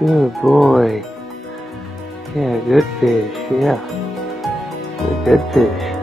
Good boy. Yeah, good fish. Yeah. Good, fish.